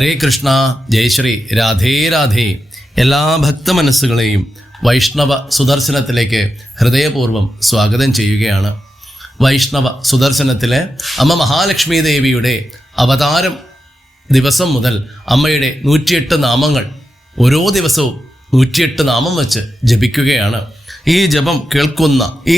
ഹരേ കൃഷ്ണ ജയശ്രീ രാധേ രാധേ. എല്ലാ ഭക്ത മനസ്സുകളെയും വൈഷ്ണവ സുദർശനത്തിലേക്ക് ഹൃദയപൂർവം സ്വാഗതം ചെയ്യുകയാണ്. വൈഷ്ണവ സുദർശനത്തിലെ അമ്മ മഹാലക്ഷ്മി ദേവിയുടെ അവതാരം ദിവസം മുതൽ അമ്മയുടെ നൂറ്റിയെട്ട് നാമങ്ങൾ ഓരോ ദിവസവും നൂറ്റിയെട്ട് നാമം വെച്ച് ജപിക്കുകയാണ്. ഈ ജപം കേൾക്കുന്ന ഈ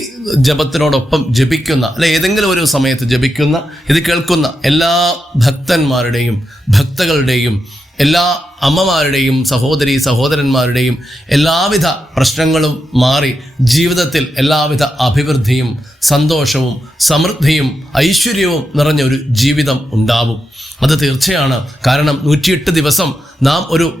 ജപത്തിനോടൊപ്പം ജപിക്കുന്ന അല്ലെ ഏതെങ്കിലും ഒരു സമയത്ത് ജപിക്കുന്ന ഇത് കേൾക്കുന്ന എല്ലാ ഭക്തന്മാരുടെയും ഭക്തകളുടെയും എല്ലാ അമ്മമാരുടെയും സഹോദരി സഹോദരന്മാരുടെയും എല്ലാവിധ പ്രശ്നങ്ങളും മാറി ജീവിതത്തിൽ എല്ലാവിധ അഭിവൃദ്ധിയും സന്തോഷവും സമൃദ്ധിയും ഐശ്വര്യവും നിറഞ്ഞ ഒരു ജീവിതം ഉണ്ടാവും. അത് തീർച്ചയാണ്. കാരണം നൂറ്റിയെട്ട് ദിവസം നാം ഒരു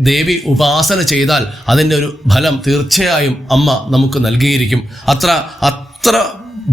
ദേവി ഉപാസന ചെയ്താൽ അതിന്റെ ഒരു ഫലം തീർച്ചയായും അമ്മ നമുക്ക് നൽകിയിരിക്കും. അത്ര അത്ര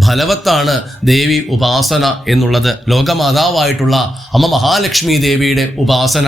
ഫലവത്താണ് ദേവി ഉപാസന എന്നുള്ളത്. ലോകമാതാവായിട്ടുള്ള അമ്മ മഹാലക്ഷ്മി ദേവിയുടെ ഉപാസന.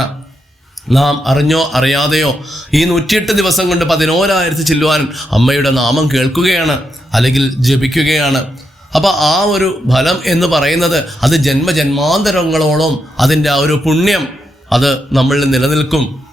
നാം അറിഞ്ഞോ അറിയാതെയോ ഈ നൂറ്റിയെട്ട് ദിവസം കൊണ്ട് പതിനോരായിരത്തി ചെല്ലുവാൻ അമ്മയുടെ നാമം കേൾക്കുകയാണ് അല്ലെങ്കിൽ ജപിക്കുകയാണ്. അപ്പോൾ ആ ഒരു ഫലം എന്ന് പറയുന്നത് അത് ജന്മജന്മാന്തരങ്ങളോളം അതിന്റെ ആ ഒരു പുണ്യം അത് നമ്മളിൽ നിലനിൽക്കും.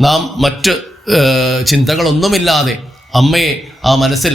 നാം മറ്റ് ചിന്തകളൊന്നുമില്ലാതെ അമ്മയെ ആ മനസ്സിൽ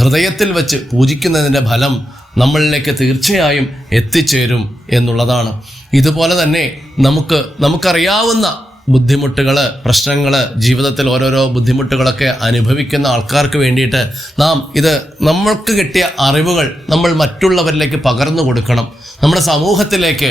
ഹൃദയത്തിൽ വെച്ച് പൂജിക്കുന്നതിന്റെ ഫലം നമ്മളിലേക്ക് തീർച്ചയായും എത്തിച്ചേരും എന്നുള്ളതാണ്. ഇതുപോലെ തന്നെ നമുക്ക് നമുക്കറിയാവുന്ന ബുദ്ധിമുട്ടുകൾ പ്രശ്നങ്ങൾ ജീവിതത്തിൽ ഓരോരോ ബുദ്ധിമുട്ടുകളൊക്കെ അനുഭവിക്കുന്ന ആൾക്കാർക്ക് വേണ്ടിയിട്ട് നാം ഇത് നമ്മൾക്ക് കിട്ടിയ അറിവുകൾ നമ്മൾ മറ്റുള്ളവരിലേക്ക് പകർന്നു കൊടുക്കണം. നമ്മുടെ സമൂഹത്തിലേക്ക്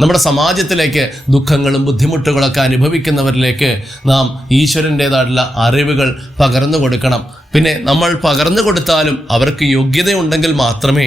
നമ്മുടെ സമാജത്തിലേക്ക് ദുഃഖങ്ങളും ബുദ്ധിമുട്ടുകളൊക്കെ അനുഭവിക്കുന്നവരിലേക്ക് നാം ഈശ്വരന്റെതായിട്ടുള്ള അറിവുകൾ പകർന്നു കൊടുക്കണം. പിന്നെ നമ്മൾ പകർന്നു കൊടുത്താലും അവർക്ക് യോഗ്യതയുണ്ടെങ്കിൽ മാത്രമേ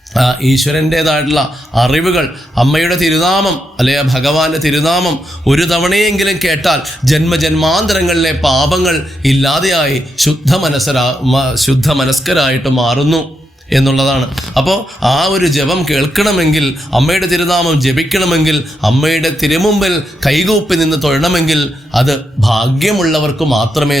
ഈശ്വരന്റെതായിട്ടുള്ള അറിവുകൾ അമ്മയുടെ തിരുനാമം അല്ലെ ഭഗവാന്റെ തിരുനാമം ഒരു തവണയെങ്കിലും കേട്ടാൽ ജന്മജന്മാന്തരങ്ങളിലെ പാപങ്ങൾ ഇല്ലാതെയായി ശുദ്ധ മനസ്സരാ ശുദ്ധ മനസ്കരായിട്ട് മാറുന്നു. എന്നുള്ളതാണ്. അപ്പോൾ ആ ഒരു ജപം കേൾക്കണമെങ്കിൽ അമ്മയുടെ തിരുനാമം ജപിക്കണമെങ്കിൽ അമ്മയുടെ തിരുമുമ്പിൽ കൈകൂപ്പി നിന്ന് തൊഴണമെങ്കിൽ അത് ഭാഗ്യമുള്ളവർക്ക് മാത്രമേ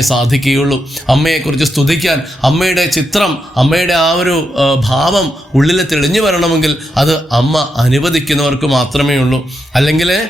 സാധിക്കുകയുള്ളൂ. അമ്മയെക്കുറിച്ച് സ്തുതിക്കാൻ അമ്മയുടെ ചിത്രം അമ്മയുടെ ആ ഒരു ഭാവം ഉള്ളിൽ തെളിഞ്ഞു വരണമെങ്കിൽ അത് അമ്മ അനുവദിക്കുന്നവർക്ക് മാത്രമേ ഉള്ളൂ. അല്ലെങ്കിൽ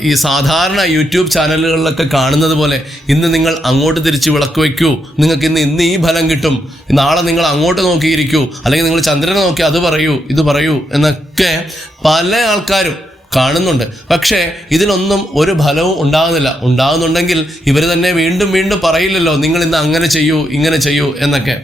ഈ സാധാരണ യൂട്യൂബ് ചാനലുകളിലൊക്കെ കാണുന്നത് പോലെ ഇന്ന് നിങ്ങൾ അങ്ങോട്ട് തിരിച്ച് വിളക്ക് വയ്ക്കൂ. നിങ്ങൾക്ക് ഇന്ന് ഇന്ന് ഈ ഫലം കിട്ടും. നാളെ നിങ്ങൾ അങ്ങോട്ട് നോക്കിയിരിക്കൂ. അല്ലെങ്കിൽ നിങ്ങൾ ചന്ദ്രനെ നോക്കി അത് പറയൂ ഇത് പറയൂ എന്നൊക്കെ പല ആൾക്കാരും കാണുന്നുണ്ട്. പക്ഷേ ഇതിനൊന്നും ഒരു ഫലവും ഉണ്ടാകുന്നില്ല. ഉണ്ടാകുന്നുണ്ടെങ്കിൽ ഇവർ തന്നെ വീണ്ടും വീണ്ടും പറയില്ലല്ലോ നിങ്ങൾ ഇന്ന് അങ്ങനെ ചെയ്യൂ ഇങ്ങനെ ചെയ്യൂ എന്നൊക്കെ.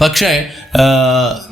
പക്ഷേ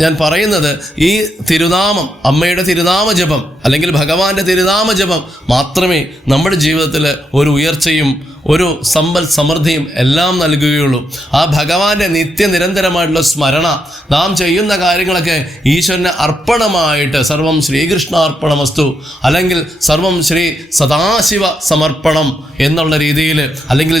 ഞാൻ പറയുന്നത് ഈ തിരുനാമം അമ്മയുടെ തിരുനാമ ജപം അല്ലെങ്കിൽ ഭഗവാന്റെ തിരുനാമ ജപം മാത്രമേ നമ്മുടെ ജീവിതത്തിൽ ഒരു ഉയർച്ചയും ഒരു സമ്പൽ സമൃദ്ധിയും എല്ലാം നൽകുകയുള്ളൂ. ആ ഭഗവാന്റെ നിത്യനിരന്തരമായിട്ടുള്ള സ്മരണ നാം ചെയ്യുന്ന കാര്യങ്ങളൊക്കെ ഈശ്വരന് അർപ്പണമായിട്ട് സർവം ശ്രീകൃഷ്ണ അർപ്പണമസ്തു അല്ലെങ്കിൽ സർവം ശ്രീ സദാശിവ സമർപ്പണം എന്നുള്ള രീതിയിൽ അല്ലെങ്കിൽ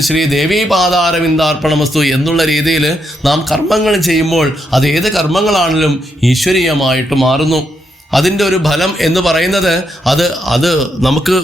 ശ്രീ ദേവീപാദാരവിന്ദാർപ്പണമസ്തു എന്നുള്ള രീതിയിൽ നാം കർമ്മങ്ങൾ ചെയ്യുമ്പോൾ അത് ഏത് കർമ്മങ്ങളാണെങ്കിലും ഈശ്വരീയമായിട്ട് മാറുന്നു. അതിന്റെ ഒരു ഫലം എന്ന് പറയുന്നത് അത് അത് നമുക്ക്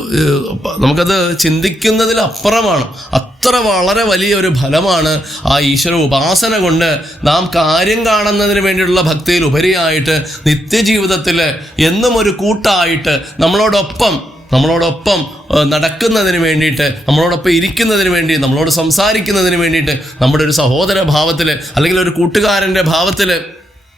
നമുക്കത് ചിന്തിക്കുന്നതിലപ്പുറമാണ് അത്ര വളരെ വലിയ ഒരു ഫലമാണ് ആ ഈശ്വര ഉപാസന കൊണ്ട് നാം കാര്യം കാണുന്നതിന് വേണ്ടിയുള്ള ഭക്തിയിൽ ഉപരിയായിട്ട് നിത്യജീവിതത്തിൽ എന്നും ഒരു കൂട്ടായിട്ട് നമ്മളോടൊപ്പം നമ്മളോടൊപ്പം നടക്കുന്നതിന് വേണ്ടിയിട്ട് നമ്മളോടൊപ്പം ഇരിക്കുന്നതിന് വേണ്ടി നമ്മളോട് സംസാരിക്കുന്നതിന് വേണ്ടിയിട്ട് നമ്മുടെ ഒരു സഹോദര ഭാവത്തിൽ അല്ലെങ്കിൽ ഒരു കൂട്ടുകാരന്റെ ഭാവത്തിൽ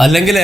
അല്ലെങ്കിൽ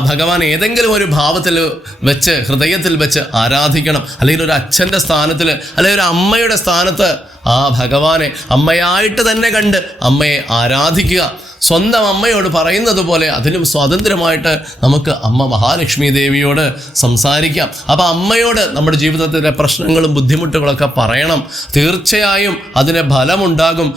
ഭഗവാൻ ഏതെങ്കിലും ഒരു ഭാവത്തിൽ വെച്ച് ഹൃദയത്തിൽ വെച്ച് ആരാധിക്കണം. അല്ലെങ്കിൽ ഒരു അച്ഛന്റെ സ്ഥാനത്തിൽ അല്ലെങ്കിൽ ഒരു അമ്മയുടെ സ്ഥാനത്ത് ആ ഭഗവാനെ അമ്മയായിട്ട് തന്നെ കണ്ട് അമ്മയെ ആരാധിക്കുക. സ്വന്തം അമ്മയോട് പറയുന്നത് പോലെ അതിലും സ്വാതന്ത്ര്യമായിട്ട് നമുക്ക് അമ്മ മഹാലക്ഷ്മി ദേവിയോട് സംസാരിക്കാം. അപ്പം അമ്മയോട് നമ്മുടെ ജീവിതത്തിലെ പ്രശ്നങ്ങളും ബുദ്ധിമുട്ടുകളൊക്കെ പറയണം. തീർച്ചയായും അതിന് ഫലമുണ്ടാകും.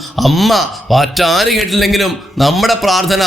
അമ്മ വാറ്റാര് കേട്ടില്ലെങ്കിലും നമ്മുടെ പ്രാർത്ഥന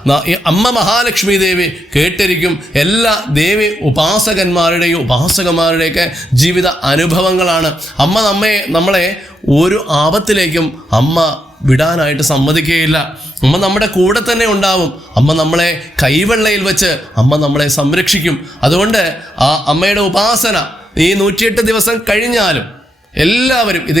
അമ്മ മഹാലക്ഷ്മി ദേവി കേട്ടിരിക്കും. എല്ലാ ദേവി ഉപാസകന്മാരുടെയും ഉപാസകന്മാരുടെയൊക്കെ ജീവിത അനുഭവങ്ങളാണ്. അമ്മ നമ്മെ നമ്മളെ ഒരു ആപത്തിലേക്കും അമ്മ വിടാനായിട്ട് സമ്മതിക്കുകയില്ല. അമ്മ നമ്മുടെ കൂടെ തന്നെ ഉണ്ടാവും. അമ്മ നമ്മളെ കൈവെള്ളയിൽ വെച്ച് അമ്മ നമ്മളെ സംരക്ഷിക്കും. അതുകൊണ്ട് ആ അമ്മയുടെ ഉപാസന ഈ നൂറ്റിയെട്ട് ദിവസം കഴിഞ്ഞാലും എല്ലാവരും ഇത്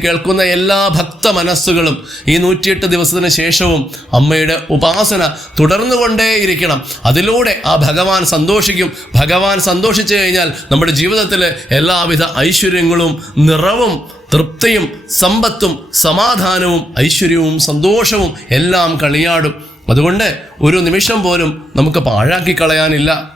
കേൾക്കുന്ന എല്ലാ ഭക്ത മനസ്സുകളും ഈ നൂറ്റിയെട്ട് ദിവസത്തിന് ശേഷവും അമ്മയുടെ ഉപാസന തുടർന്നുകൊണ്ടേയിരിക്കണം അതിലൂടെ ആ ഭഗവാൻ സന്തോഷിക്കും. ഭഗവാൻ സന്തോഷിച്ചു കഴിഞ്ഞാൽ നമ്മുടെ ജീവിതത്തിൽ എല്ലാവിധ ഐശ്വര്യങ്ങളും നിറവും തൃപ്തിയും സമ്പത്തും സമാധാനവും ഐശ്വര്യവും സന്തോഷവും എല്ലാം കളിയാടും. അതുകൊണ്ട് ഒരു നിമിഷം പോലും നമുക്ക് പാഴാക്കി കളയാനില്ല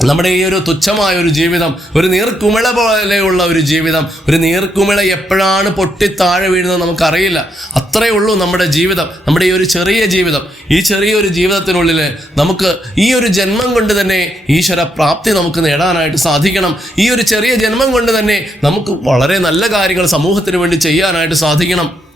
നമ്മുടെ ഈ ഒരു തുച്ഛമായ ഒരു ജീവിതം ഒരു നീർക്കുമിള പോലെയുള്ള ഒരു ജീവിതം ഒരു നീർക്കുമിള എപ്പോഴാണ് പൊട്ടി താഴെ വീഴുന്നത് നമുക്കറിയില്ല. അത്രയേ ഉള്ളൂ നമ്മുടെ ജീവിതം നമ്മുടെ ഈ ഒരു ചെറിയ ജീവിതം. ഈ ചെറിയൊരു ജീവിതത്തിനുള്ളിൽ നമുക്ക് ഈ ഒരു ജന്മം കൊണ്ട് തന്നെ ഈശ്വര പ്രാപ്തി നമുക്ക് നേടാനായിട്ട് സാധിക്കണം. ഈ ഒരു ചെറിയ ജന്മം കൊണ്ട് തന്നെ നമുക്ക് വളരെ നല്ല കാര്യങ്ങൾ സമൂഹത്തിന് വേണ്ടി ചെയ്യാനായിട്ട് സാധിക്കണം.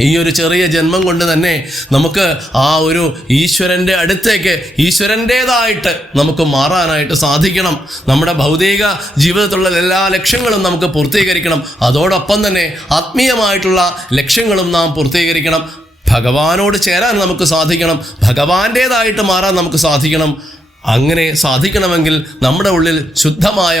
ഈ ഒരു ചെറിയ ജന്മം കൊണ്ട് തന്നെ നമുക്ക് ആ ഒരു ഈശ്വരന്റെ അടുത്തേക്ക് ഈശ്വരന്റേതായിട്ട് നമുക്ക് മാറാനായിട്ട് സാധിക്കണം. നമ്മുടെ ഭൗതിക ജീവിതത്തിലുള്ള എല്ലാ ലക്ഷ്യങ്ങളും നമുക്ക് പൂർത്തീകരിക്കണം. അതോടൊപ്പം തന്നെ ആത്മീയമായിട്ടുള്ള ലക്ഷ്യങ്ങളും നാം പൂർത്തീകരിക്കണം. ഭഗവാനോട് ചേരാൻ നമുക്ക് സാധിക്കണം. ഭഗവാന്റേതായിട്ട് മാറാൻ നമുക്ക് സാധിക്കണം. അങ്ങനെ സാധിക്കണമെങ്കിൽ നമ്മുടെ ഉള്ളിൽ ശുദ്ധമായ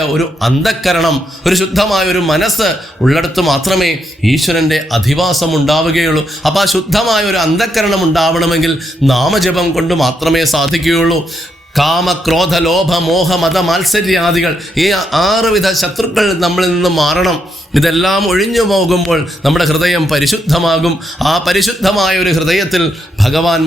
ഒരു അന്ധക്കരണം ഒരു ശുദ്ധമായ ഒരു മനസ്സ് ഉള്ളിടത്ത് മാത്രമേ ഈശ്വരന്റെ അധിവാസം ഉണ്ടാവുകയുള്ളൂ. അപ്പോൾ ആ ശുദ്ധമായ ഒരു അന്ധക്കരണം ഉണ്ടാവണമെങ്കിൽ നാമജപം കൊണ്ട് മാത്രമേ സാധിക്കുകയുള്ളൂ. കാമ ക്രോധ ലോഭ മോഹ മത മാത്സര്യാദികൾ ഈ ആറുവിധ ശത്രുക്കൾ നമ്മളിൽ നിന്ന് മാറണം. ഇതെല്ലാം ഒഴിഞ്ഞു പോകുമ്പോൾ നമ്മുടെ ഹൃദയം പരിശുദ്ധമാകും. ആ പരിശുദ്ധമായ ഒരു ഹൃദയത്തിൽ ഭഗവാൻ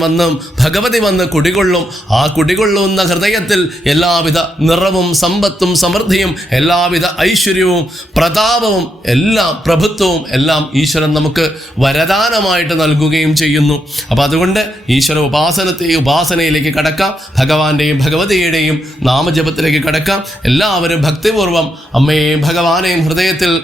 വന്നും ഭഗവതി വന്ന് കുടികൊള്ളും. ആ കുടികൊള്ളുന്ന ഹൃദയത്തിൽ എല്ലാവിധ നിറവും സമ്പത്തും സമൃദ്ധിയും എല്ലാവിധ ഐശ്വര്യവും പ്രതാപവും എല്ലാം പ്രഭുത്വവും എല്ലാം ഈശ്വരൻ നമുക്ക് വരദാനമായിട്ട് നൽകുകയും ചെയ്യുന്നു. അപ്പോൾ അതുകൊണ്ട് ഈശ്വര ഉപാസനത്തെ ഉപാസനയിലേക്ക് കടക്കാം. ഭഗവാന്റെയും ഭഗവതിയുടെയും നാമജപത്തിലേക്ക് കടക്കാം. എല്ലാവരും ഭക്തിപൂർവം അമ്മയെ ഭഗവാനെയും ഹൃദയത്തിൽ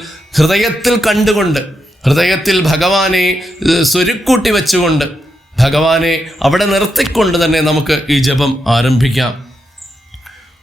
ഹൃദയത്തിൽ കണ്ടുകൊണ്ട് ഹൃദയത്തിൽ ഭഗവാനെ സ്വരുക്കൂട്ടി വെച്ചുകൊണ്ട് ഭഗവാനെ അവിടെ നിർത്തിക്കൊണ്ട് തന്നെ നമുക്ക് ഈ ജപം ആരംഭിക്കാം.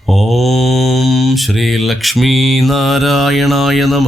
ഓം ശ്രീ ലക്ഷ്മി നാരായണായ നമ.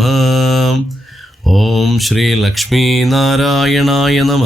ഓം ശ്രീ ലക്ഷ്മി നാരായണായ നമ.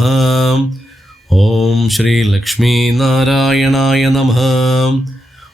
ഓം ശ്രീ ലക്ഷ്മീ നാരായണായ നമ.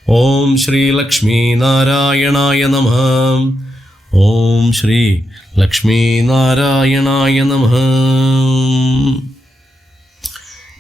ഓം ശ്രീ ലക്ഷ്മീ നാരായണായ നമ. ഓം ശ്രീ ലക്ഷ്മീ നാരായണായ നമ.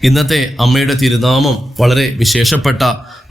ഇന്നത്തെ അമ്മയുടെ തിരുനാമം വളരെ വിശേഷപ്പെട്ട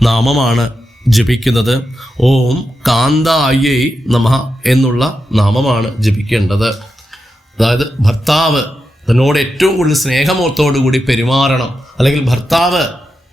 നാമമാണ് ജപിക്കുന്നത്. ഓം കാന്തായൈ നമ എന്നുള്ള നാമമാണ് ജപിക്കേണ്ടത്. അതായത് ഭർത്താവ് തന്നോട് ഏറ്റവും കൂടുതൽ സ്നേഹമോത്തോടു കൂടി പെരുമാറണം. അല്ലെങ്കിൽ ഭർത്താവ്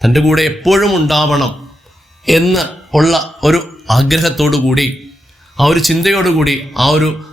തന്റെ കൂടെ എപ്പോഴും ഉണ്ടാവണം എന്ന് ഉള്ള ഒരു ആഗ്രഹത്തോടു കൂടി ആ ഒരു ചിന്തയോടുകൂടി ആ ഒരു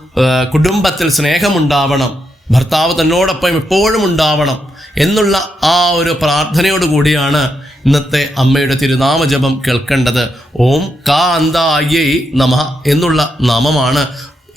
കുടുംബത്തിൽ സ്നേഹമുണ്ടാവണം. ഭർത്താവ് തന്നോടൊപ്പം എപ്പോഴും ഉണ്ടാവണം എന്നുള്ള ആ ഒരു പ്രാർത്ഥനയോട് കൂടിയാണ് ഇന്നത്തെ അമ്മയുടെ തിരുനാമജപം കേൾക്കേണ്ടത്. ഓം കാ അന്തായി നമ എന്നുള്ള നാമമാണ്.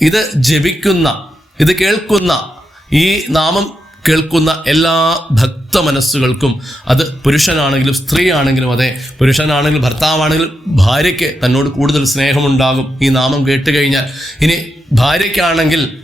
ഇത് ജപിക്കുന്ന ഇത് കേൾക്കുന്ന ഈ നാമം കേൾക്കുന്ന എല്ലാ ഭക്ത മനസ്സുകൾക്കും അത് പുരുഷനാണെങ്കിലും സ്ത്രീ ആണെങ്കിലും അതെ പുരുഷനാണെങ്കിലും ഭർത്താവാണെങ്കിലും ഭാര്യയ്ക്ക് തന്നോട് കൂടുതൽ സ്നേഹമുണ്ടാകും. ഈ നാമം കേട്ട് കഴിഞ്ഞാൽ ഇനി ഭാര്യയ്ക്കാണെങ്കിൽ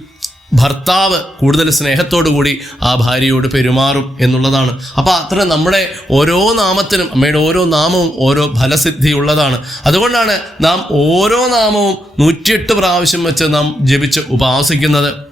ഭർത്താവ് കൂടുതൽ സ്നേഹത്തോടു കൂടി ആ ഭാര്യയോട് പെരുമാറും എന്നുള്ളതാണ്. അപ്പോൾ അത്ര നമ്മുടെ ഓരോ നാമത്തിനും അമ്മയുടെ ഓരോ നാമവും ഓരോ ഫലസിദ്ധിയുള്ളതാണ്. അതുകൊണ്ടാണ് നാം ഓരോ നാമവും നൂറ്റിയെട്ട് പ്രാവശ്യം വെച്ച് നാം ജപിച്ച് ഉപാസിക്കുന്നത്.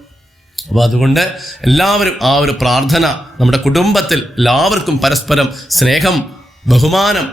അപ്പോൾ അതുകൊണ്ട് എല്ലാവരും ആ ഒരു പ്രാർത്ഥന നമ്മുടെ കുടുംബത്തിൽ എല്ലാവർക്കും പരസ്പരം സ്നേഹം ബഹുമാനം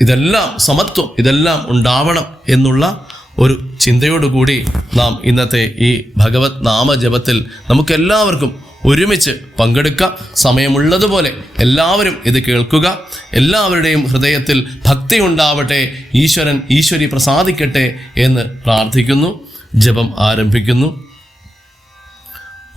ഇതെല്ലാം സമത്വം ഇതെല്ലാം ഉണ്ടാവണം എന്നുള്ള ഒരു ചിന്തയോടുകൂടി നാം ഇന്നത്തെ ഈ ഭഗവത് നാമജപത്തിൽ നമുക്കെല്ലാവർക്കും ഒരുമിച്ച് പങ്കെടുക്കാം. സമയമുള്ളതുപോലെ എല്ലാവരും ഇത് കേൾക്കുക. എല്ലാവരുടെയും ഹൃദയത്തിൽ ഭക്തി ഉണ്ടാവട്ടെ ഈശ്വരൻ ഈശ്വരി പ്രസാദിക്കട്ടെ എന്ന് പ്രാർത്ഥിക്കുന്നു. ജപം ആരംഭിക്കുന്നു.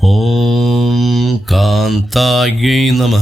ഓം കാന്തായൈ നമ.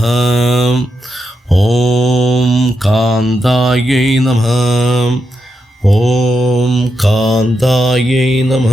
ഓം കാന്തായൈ നമ. ഓം കാന്തായൈ നമ.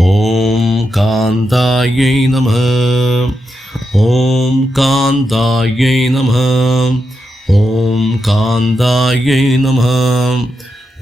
ഓം കാന്തായൈ നമ. ഓം കാന്തായൈ നമ. ഓം കാന്തായൈ നമ.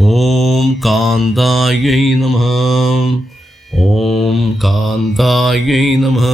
ഓം കാന്തായൈ നമ. ॐ कान्तायै नमः।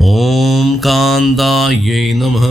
ॐ कान्तायै नमः।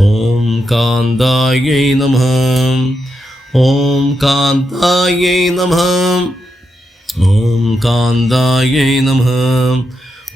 ॐ कान्तायै नमः। ॐ कान्तायै नमः। ॐ कान्तायै नमः।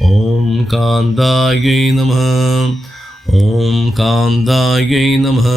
ॐ कान्दायै नमः। ॐ कान्दायै नमः।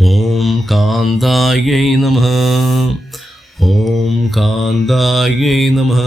ॐ कान्दायै नमः। ॐ कान्दायै नमः।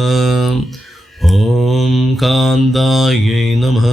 ॐ कान्दायै नमः।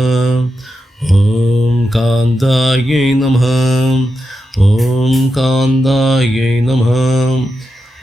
ॐ कान्दायै नमः। ॐ कान्दायै नमः।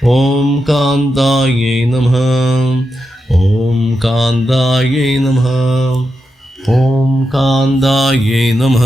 ॐ कान्दायै नमः। ॐ कान्दायै नमः। ॐ कान्दायै नमः।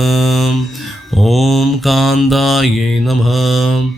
ॐ कान्दायै नमः।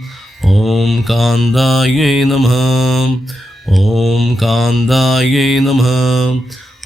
कान्दायै नमः। ॐ कान्दायै नमः।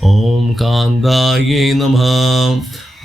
ॐ कान्दायै नमः।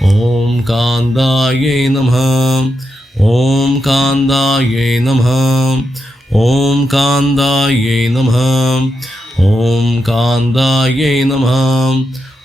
ॐ कान्दायै नमः। ॐ कान्दायै नमः। ॐ कान्दायै नमः। ॐ कान्दायै नमः।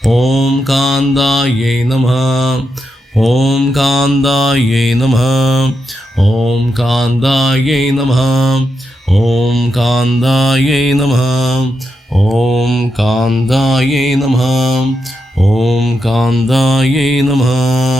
ॐ कान्दायै नमः। ॐ कान्दायै नमः। ஓம் காந்தாயை நமஹா. ஓம் காந்தாயை நமஹா. ஓம் காந்தாயை நமஹா. ஓம் காந்தாயை நமஹா.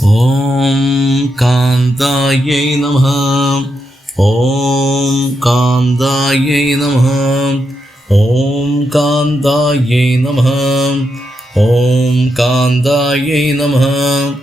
ஓம் காந்தாயை நமஹா. ஓம் காந்தாயை நமஹா. ஓம் காந்தாயை நமஹா. ஓம் காந்தாயை நமஹா.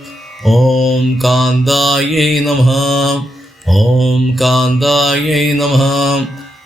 ഓം കാന്തായൈ നമ. ഓം കാന്തായൈ നമ.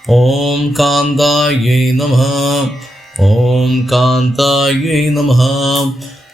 ഓം കാന്തായൈ നമ. ഓം കാന്തായൈ നമ.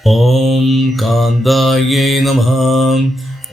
ഓം കാന്തായൈ നമ.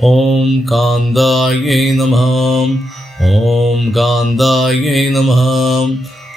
ഓം കാന്തായൈ നമ. ഓം കാന്തായൈ നമ.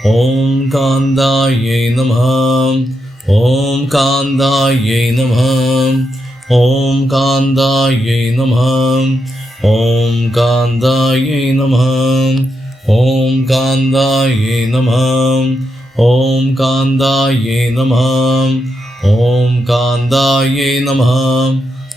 ഓം കാന്തായൈ നമ. ഓം കാന്തായൈ നമ. ॐ कान्दायै नमः ॐ कान्दायै नमः ॐ कान्दायै नमः ॐ कान्दायै नमः ॐ कान्दायै नमः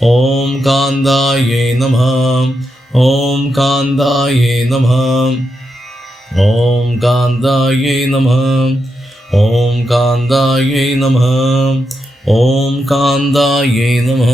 ॐ कान्दायै नमः ॐ कान्दायै नमः ॐ कान्दायै नमः ॐ कान्दायै नमः ஓம் காந்தாயே நம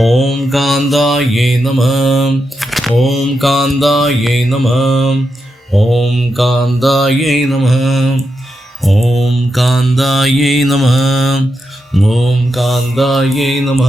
ஓம் காந்தாயே நம ஓம் காந்தாயே நம ஓம் காந்தாயே நம ஓம் காந்தாயே நம ஓம் காந்தாயே நம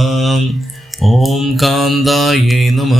ஓம் காந்தாயே நம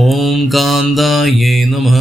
ஓம் காந்தாயே நம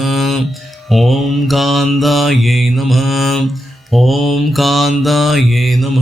ஓம் காந்தாயே நம ஓம் காந்தாயே நம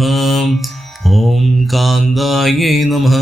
ॐ कान्दायै नमः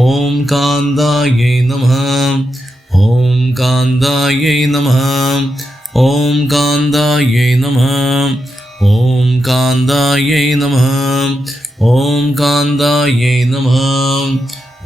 ॐ कान्दायै नमः ॐ कान्दायै नमः ॐ कान्दायै नमः ॐ कान्दायै नमः ॐ कान्दायै नमः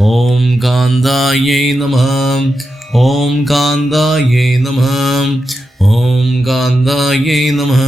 ॐ कान्दायै नमः ॐ कान्दायै नमः ॐ कान्दायै नमः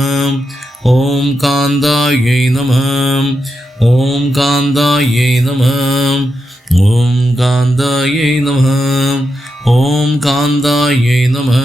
ॐ कान्दायै नमः ॐ कान्दायै नमः ॐ कान्दायै नमः ॐ कान्दायै नमः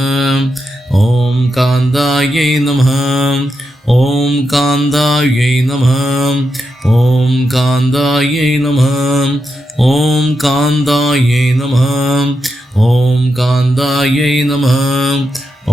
ॐ कान्दायै नमः ॐ कान्दायै नमः ॐ कान्दायै नमः ॐ कान्दायै नमः ॐ कान्दायै नमः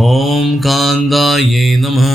ॐ कान्दायै नमः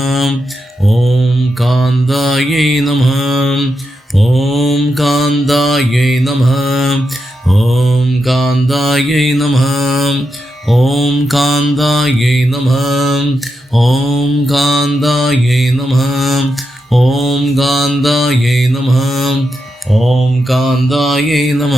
ॐ कान्दायै नमः ஓம் காந்தாயை நம ஓம் காந்தாயை நம ஓம் காந்தாயை நம ஓம் காந்தாயை நம ஓம் காந்தாயை நம ஓம் காந்தாயை நம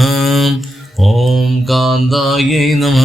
ஓம் காந்தாயை நம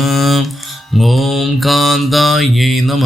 ஓம் காந்தாயை நம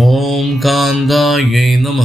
ஓம் காந்தாயை நம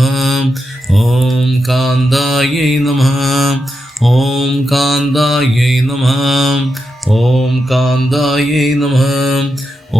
ॐ कान्दायै नमः ॐ कान्दायै नमः ॐ कान्दायै नमः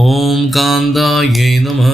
ॐ कान्दायै नमः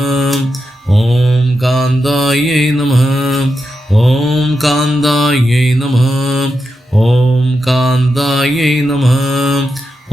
ॐ कान्दायै नमः ॐ कान्दायै नमः ॐ कान्दायै नमः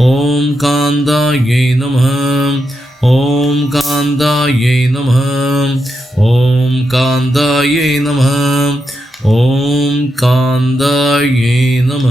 ॐ कान्दायै नमः ॐ कान्दायै नमः ॐ कान्दायै नमः ॐ കാന്തായേ നമ.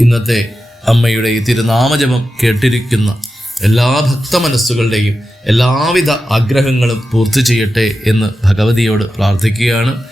ഇന്നത്തെ അമ്മയുടെ ഈ തിരുനാമജപം കേട്ടിരിക്കുന്ന എല്ലാ ഭക്ത മനസ്സുകളുടെയും എല്ലാവിധ ആഗ്രഹങ്ങളും പൂർത്തി ചെയ്യട്ടെ എന്ന് ഭഗവതിയോട് പ്രാർത്ഥിക്കുകയാണ്.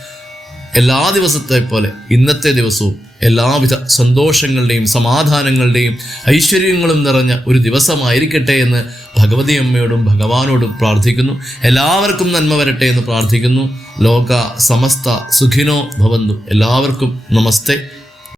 എല്ലാ ദിവസത്തെ പോലെ ഇന്നത്തെ ദിവസവും എല്ലാവിധ സന്തോഷങ്ങളുടെയും സമാധാനങ്ങളുടെയും ഐശ്വര്യങ്ങളും നിറഞ്ഞ ഒരു ദിവസമായിരിക്കട്ടെ എന്ന് ഭഗവതി അമ്മയോടും ഭഗവാനോടും പ്രാർത്ഥിക്കുന്നു. എല്ലാവർക്കും നന്മ വരട്ടെ എന്ന് പ്രാർത്ഥിക്കുന്നു. ലോക സമസ്ത സുഖിനോ ഭവന്തു. എല്ലാവർക്കും നമസ്തേ.